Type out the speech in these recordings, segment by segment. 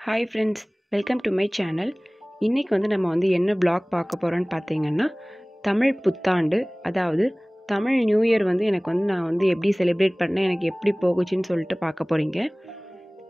Hi friends welcome to my channel இன்றைக்கி வந்து நம்ம வந்து என்ன பிளாக் பார்க்க போகிறோன்னு பார்த்தீங்கன்னா தமிழ் புத்தாண்டு. அதாவது தமிழ் நியூ இயர் வந்து எனக்கு வந்து நான் வந்து எப்படி செலிப்ரேட் பண்ணேன் எனக்கு எப்படி போகுச்சுன்னு சொல்லிட்டு பார்க்க போகிறீங்க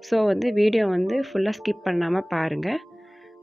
ஸோ வந்து வீடியோ வந்து ஃபுல்லாக ஸ்கிப் பண்ணாமல் பாருங்கள்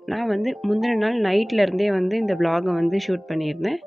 நான் வந்து முந்தின நாள் நைட்லேருந்தே வந்து இந்த பிளாகை வந்து ஷூட் பண்ணியிருந்தேன்.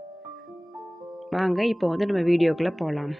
வாங்க இப்போ வந்து நம்ம வீடியோக்குள்ளே போகலாம்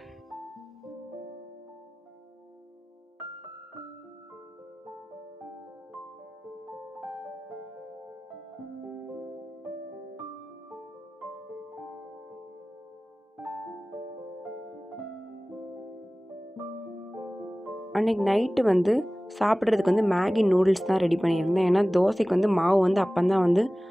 அன்றைக்கி நைட்டு வந்து சாப்பிட்றதுக்கு வந்து மேகி நூடுல்ஸ் தான் ரெடி பண்ணியிருந்தேன். ஏன்னா தோசைக்கு வந்து மாவு வந்து அப்போந்தான் வந்து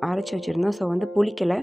அரைச்சி வச்சுருந்தோம். ஸோ வந்து புளிக்கலை.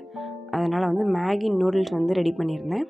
அதனால் வந்து மேகி நூடுல்ஸ் வந்து ரெடி பண்ணியிருந்தேன்.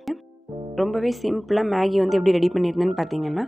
ரொம்பவே சிம்பிளாக மேகி வந்து எப்படி ரெடி பண்ணியிருந்தேன்னு பார்த்தீங்கன்னா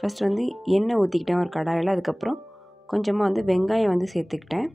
ஃபஸ்ட் வந்து எண்ணெய் ஊற்றிக்கிட்டேன் ஒரு கடாயில். அதுக்கப்புறம் கொஞ்சமாக வந்து வெங்காயம் வந்து சேர்த்துக்கிட்டேன்.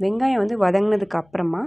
வெங்காயம் வந்து வதங்கினதுக்கு அப்புறமா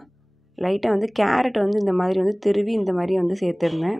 லைட்டாக வந்து கேரட் வந்து இந்த மாதிரி வந்து திருவி இந்த மாதிரி வந்து சேர்த்துருந்தேன்.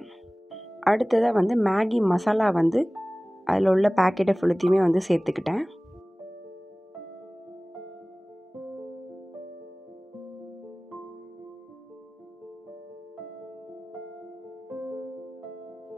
அடுத்ததாக வந்து மேகி மசாலா வந்து அதில் உள்ள பேக்கெட்டை ஃபுல்லத்தையுமே வந்து சேர்த்துக்கிட்டேன்.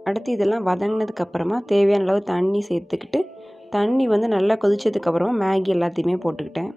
அடுத்து இதெல்லாம் வதங்கினதுக்கப்புறமா தேவையான அளவு தண்ணி சேர்த்துக்கிட்டு தண்ணி வந்து நல்லா கொதித்ததுக்கப்புறமா மேகி எல்லாத்தையுமே போட்டுக்கிட்டேன்.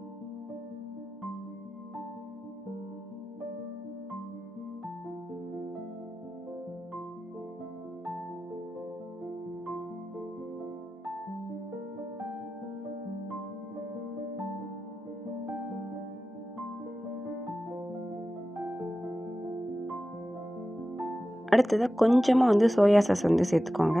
அடுத்ததாக கொஞ்சமாக வந்து சோயா சாஸ் வந்து சேர்த்துக்கோங்க.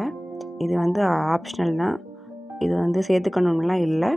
இது வந்து ஆப்ஷனல் தான். இது வந்து சேர்த்துக்கணும்லாம் இல்லை.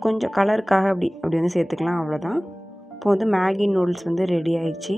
கொஞ்சம் கலருக்காக அப்படி அப்படி வந்து சேர்த்துக்கலாம் அவ்வளோதான் இப்போ வந்து மேகி நூடுல்ஸ் வந்து ரெடி ஆயிடுச்சு.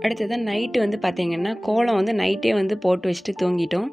அடுத்ததான் நைட்டு வந்து பார்த்திங்கன்னா கோலம் வந்து நைட்டே வந்து போட்டு வச்சுட்டு தூங்கிட்டோம்.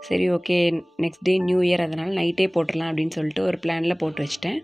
சரி okay next day new year அதனால் நைட்டே போட்டுடலாம் அப்படின்னு சொல்லிட்டு ஒரு பிளானில் போட்டு வச்சிட்டேன்.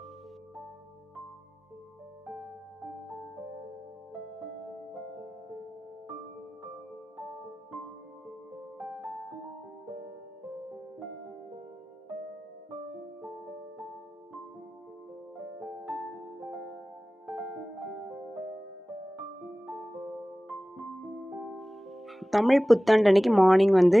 தமிழ் புத்தாண்டு அன்றைக்கி மார்னிங் வந்து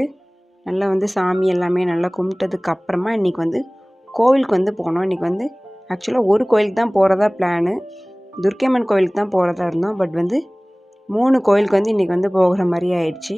நல்லா வந்து சாமி எல்லாமே நல்லா கும்பிட்டதுக்கு அப்புறமா இன்றைக்கி வந்து கோவிலுக்கு வந்து போனோம். இன்றைக்கி வந்து ஆக்சுவலாக ஒரு கோயிலுக்கு தான் போகிறதா பிளானு துர்க்கைம்மன் கோவிலுக்கு தான் போகிறதா இருந்தோம். பட் வந்து மூணு கோயிலுக்கு வந்து இன்றைக்கி வந்து போகிற மாதிரி ஆயிடுச்சு.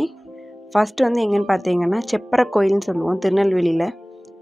ஃபஸ்ட்டு வந்து எங்கேன்னு பார்த்தீங்கன்னா செப்பர கோயில்னு சொல்லுவோம் திருநெல்வேலியில்.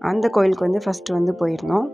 அந்த கோயிலுக்கு வந்து ஃபஸ்ட்டு வந்து போயிருந்தோம்.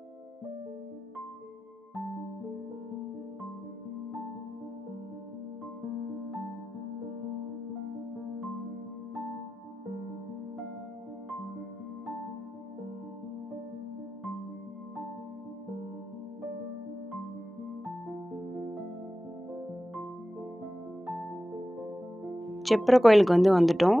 செப்பர கோயிலுக்கு வந்து வந்துட்டோம்.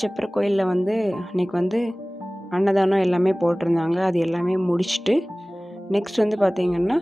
செப்பர கோயிலில் வந்து அன்றைக்கி வந்து அன்னதானம் எல்லாமே போட்டிருந்தாங்க. அது எல்லாமே முடிச்சுட்டு நெக்ஸ்ட் வந்து பார்த்திங்கன்னா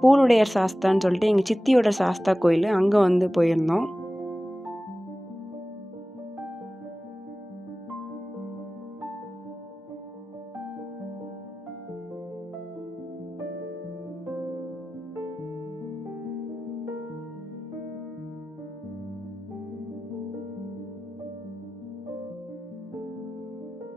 பூலுடையர் சாஸ்தான்னு சொல்லிட்டு எங்கள் சித்தியோட சாஸ்தா கோயில் அங்கே வந்து போயிருந்தோம்.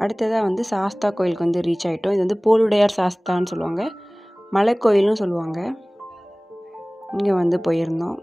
அடுத்ததாக வந்து சாஸ்தா கோயிலுக்கு வந்து ரீச் ஆகிட்டோம் இது வந்து போலுடையார் சாஸ்தான்னு சொல்லுவாங்க. மலைக்கோயிலும் சொல்லுவாங்க. இங்கே வந்து போயிருந்தோம்.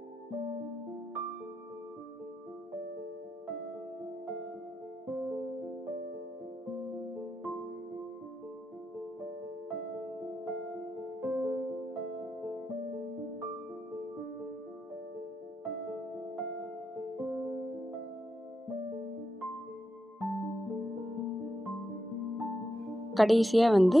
கடைசியாக வந்து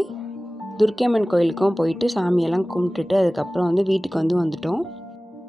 துர்க்கையம்மன் கோயிலுக்கும் போயிட்டு சாமியெல்லாம் கும்பிட்டுட்டு அதுக்கப்புறம் வந்து வீட்டுக்கு வந்து வந்துட்டோம்.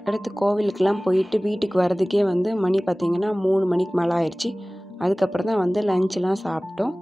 அடுத்து கோவிலுக்கெலாம் போயிட்டு வீட்டுக்கு வர்றதுக்கே வந்து மணி பார்த்திங்கன்னா மூணு மணிக்கு மேலே ஆயிடுச்சு அதுக்கப்புறம் தான் வந்து லஞ்செலாம் சாப்பிட்டோம்.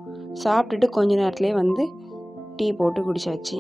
சாப்பிட்டுட்டு கொஞ்ச நேரத்துலேயே வந்து டீ போட்டு குடிச்சாச்சு.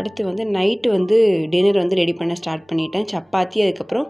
அடுத்து வந்து நைட்டு வந்து டின்னர் வந்து ரெடி பண்ண ஸ்டார்ட் பண்ணிட்டேன். சப்பாத்தி அதுக்கப்புறம்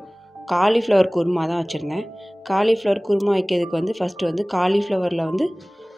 காலிஃப்ளவர் குருமா தான் வச்சுருந்தேன். காலிஃப்ளவர் குருமா வைக்கிறதுக்கு வந்து ஃபஸ்ட்டு வந்து காலிஃப்ளவரில் வந்து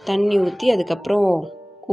தண்ணி ஊற்றி அதுக்கப்புறம்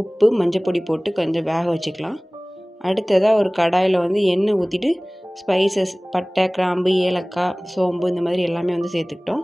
உப்பு மஞ்சப்பொடி போட்டு கொஞ்சம் வேக வச்சுக்கலாம். அடுத்ததாக ஒரு கடாயில் வந்து எண்ணெய் ஊற்றிட்டு ஸ்பைசஸ் பட்டை கிராம்பு ஏலக்காய் சோம்பு இந்த மாதிரி எல்லாமே வந்து சேர்த்துக்கிட்டோம்.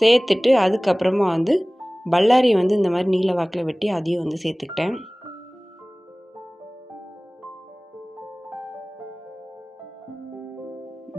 சேர்த்துட்டு அதுக்கப்புறமா வந்து பல்லாரி வந்து இந்த மாதிரி நீல வாக்கில் வெட்டி அதையும் வந்து சேர்த்துக்கிட்டேன்.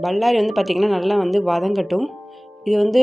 பல்லாரி வந்து பார்த்திங்கன்னா நல்லா வந்து வதங்கட்டும். இது வந்து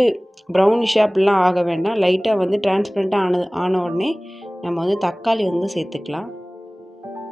ப்ரௌனிஷாக அப்படிலாம் ஆக வேண்டாம். லைட்டாக வந்து டிரான்ஸ்பரண்ட்டாக ஆனது ஆன உடனே நம்ம வந்து தக்காளி வந்து சேர்த்துக்கலாம்.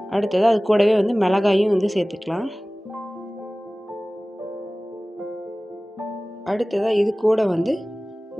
அடுத்தது அது கூடவே வந்து மிளகாயும் வந்து சேர்த்துக்கலாம். அடுத்ததாக இது கூட வந்து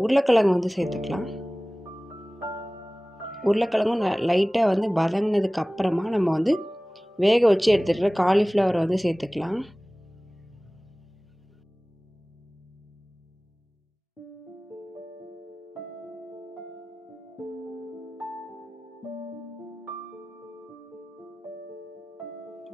உருளைக்கிழங்கு வந்து சேர்த்துக்கலாம். உருளைக்கிழங்கும் லைட்டாக வந்து வதங்கினதுக்கு அப்புறமா நம்ம வந்து வேக வச்சு எடுத்துக்கிற காலிஃப்ளவரை வந்து சேர்த்துக்கலாம்.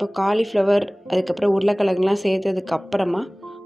இப்போ காலிஃப்ளவர் அதுக்கப்புறம் உருளைக்கிழங்குலாம் சேர்த்ததுக்கு அப்புறமா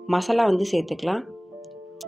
மசாலா வந்து சேர்த்துக்கலாம்.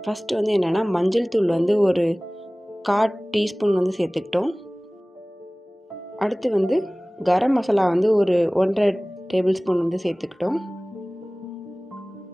ஃபஸ்ட்டு வந்து என்னென்னா மஞ்சள் தூள் வந்து ஒரு கால் டீஸ்பூன் வந்து சேர்த்துக்கிட்டோம். அடுத்து வந்து கரம் மசாலா வந்து ஒரு ஒன்றரை டேபிள் ஸ்பூன் வந்து சேர்த்துக்கிட்டோம்.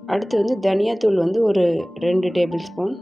அடுத்து வந்து தனியாத்தூள் வந்து ஒரு ரெண்டு டேபிள் ஸ்பூன்.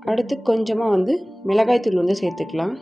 அடுத்து கொஞ்சமாக வந்து மிளகாய்த்தூள் வந்து சேர்த்துக்கலாம்.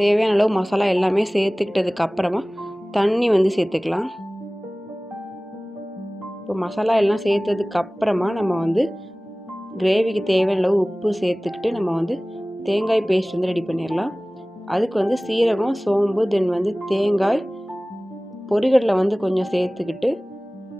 தேவையான அளவு மசாலா எல்லாமே சேர்த்துக்கிட்டதுக்கு அப்புறமா தண்ணி வந்து சேர்த்துக்கலாம். இப்போ மசாலா எல்லாம் சேர்த்ததுக்கு அப்புறமா நம்ம வந்து கிரேவிக்கு தேவையான அளவு உப்பு சேர்த்துக்கிட்டு நம்ம வந்து தேங்காய் பேஸ்ட் வந்து ரெடி பண்ணிடலாம். அதுக்கு வந்து சீரகம் சோம்பு தென் வந்து தேங்காய் பொரிகடலை வந்து கொஞ்சம் சேர்த்துக்கிட்டு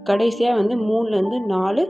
கடைசியாக வந்து மூணுலேருந்து நாலு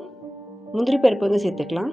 முந்திரி பருப்பு வந்து சேர்த்துக்கலாம்.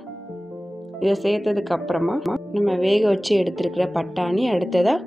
இதை சேர்த்ததுக்கு அப்புறமா நம்ம வேக வச்சு எடுத்துருக்கிற பட்டாணி அடுத்ததாக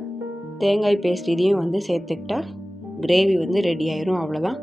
தேங்காய் பேஸ்ட் இதையும் வந்து சேர்த்துக்கிட்டா கிரேவி வந்து ரெடி ஆயிரும் அவ்வளோதான்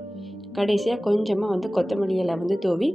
கடைசியாக கொஞ்சமாக வந்து கொத்தமல்லி இலை வந்து தூவி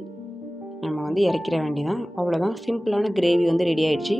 நம்ம வந்து இறக்கிற வேண்டியதான் அவ்வளோதான் சிம்பிளான கிரேவி வந்து ரெடி ஆயிடுச்சு.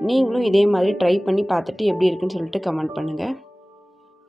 நீங்களும் இதே மாதிரி ட்ரை பண்ணி பார்த்துட்டு எப்படி இருக்குன்னு சொல்லிட்டு கமெண்ட் பண்ணுங்கள்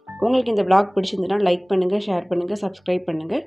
உங்களுக்கு இந்த vlog பிடிச்சிருந்துன்னா லைக் பண்ணுங்கள் ஷேர் பண்ணுங்கள் சப்ஸ்கிரைப் பண்ணுங்கள்